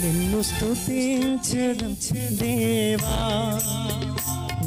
నిన్ను స్తుతించడం దేవా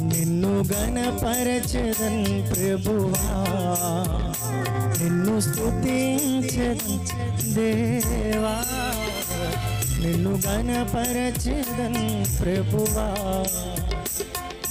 నిన్ను గణపరచదం ప్రభువా నిన్ను స్థుతించదం దేవా నిన్ను గణపరచదన్ ప్రభువా.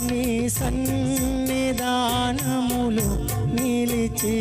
నీ సన్నిధానములు నిలిచి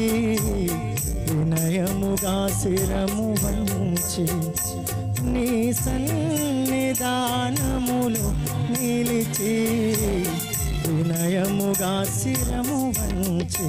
వినయముగా శిరము వంచి నీ సన్నిధానములు నిలిచి వినయముగా శిరము వంచి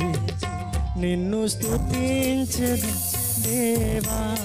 నిన్ను స్థుతించదు దేవా.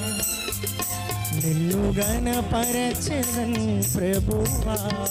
నిన్ను గణపరచదన్ ప్రభువా.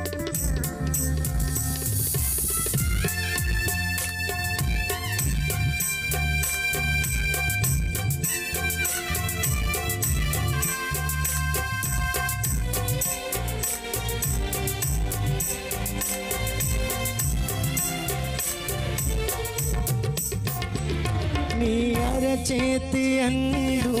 అరచేతి అందు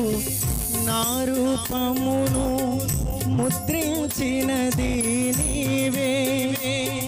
నా రూపమును ముద్రించినది నీవే.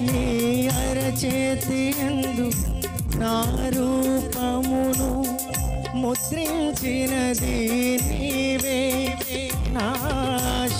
నీ అరచేతి అందు నా రూపమును ముద్రించినది నీవే. నా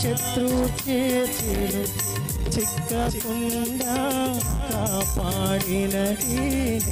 శత్రు చేతులు చిక్కకుండా కాపాడినది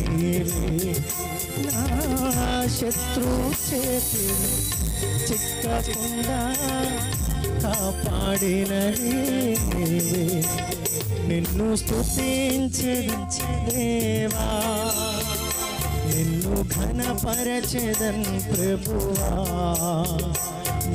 నీవే. నా శత్రు చేతులు చిక్కకుండా కాపాడినది నిన్ను స్తుతించదు దేవా. నిన్ను ఘనపరచదన్ ప్రభువా.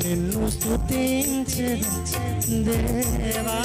నిన్ను స్తుతించదు దేవా.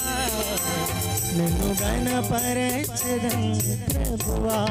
నిన్ను ఘనపరచదన్ ప్రభువా.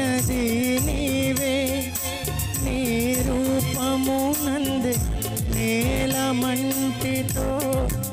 చేసినది నీవే నీ రూపమునందే నీలమంటితో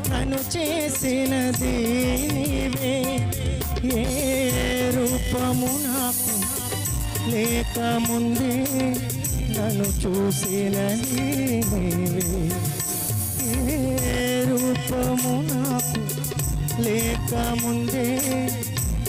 తను చేసినది నీవే. ఏ రూపము నాకు లేక ముందే నన్ను చూసినది నీవే. ఏ రూపము నాకు లేక ముందే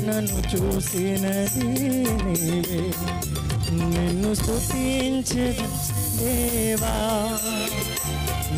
నన్ను చూసినది నీవే. నిన్ను స్తుతించదు దేవా.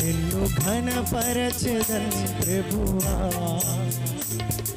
నిన్ను ఘనపరచదన్ ప్రభువా.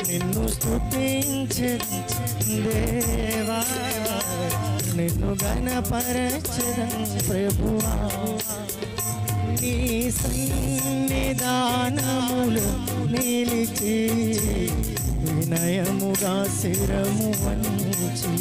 నిన్ను స్తుతించదు దేవా. నిన్ను ఘనపరచదన్ ప్రభువా. నీ సన్నిధానములు నిలిచి వినయముగా శిరము వంచి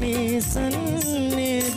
నీ సన్నిధానములు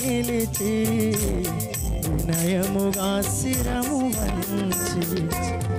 నిలిచి వినయముగా శిరము వంచి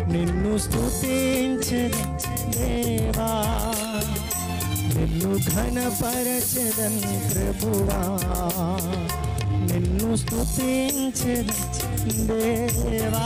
నిన్ను స్తుతించదు దేవా నిన్ను ఘనపరచదన్ ప్రభువా నిన్ను స్తుతించదు దేవా.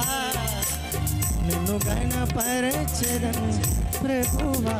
నిన్ను గణపరచదన్ ప్రభువా.